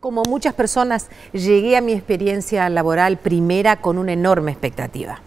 Como muchas personas, llegué a mi experiencia laboral primera con una enorme expectativa.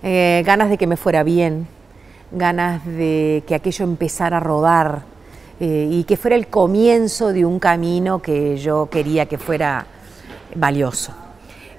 Eh, ganas de que me fuera bien, ganas de que aquello empezara a rodar eh, y que fuera el comienzo de un camino que yo quería que fuera valioso.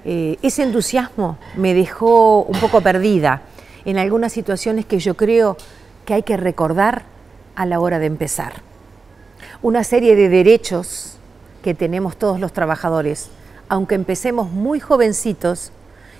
Eh, ese entusiasmo me dejó un poco perdida en algunas situaciones que yo creo que hay que recordar a la hora de empezar. Una serie de derechos que tenemos todos los trabajadores, aunque empecemos muy jovencitos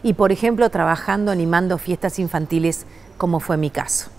y, por ejemplo, trabajando animando fiestas infantiles, como fue mi caso.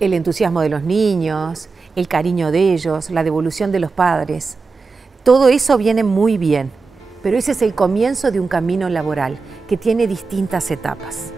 El entusiasmo de los niños, el cariño de ellos, la devolución de los padres, todo eso viene muy bien, pero ese es el comienzo de un camino laboral que tiene distintas etapas.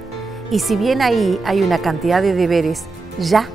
Y si bien ahí hay una cantidad de deberes, ya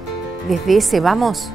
desde ese vamos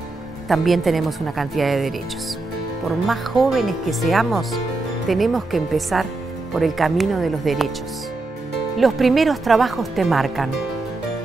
también tenemos una cantidad de derechos por más jóvenes que seamos, tenemos que empezar por el camino de los derechos. Los primeros trabajos te marcan,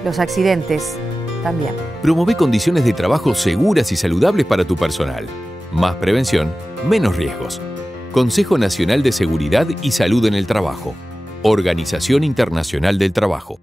los accidentes también. Promueve condiciones de trabajo seguras y saludables para tu personal. Más prevención, menos riesgos. Consejo Nacional de Seguridad y Salud en el Trabajo. Organización Internacional del Trabajo.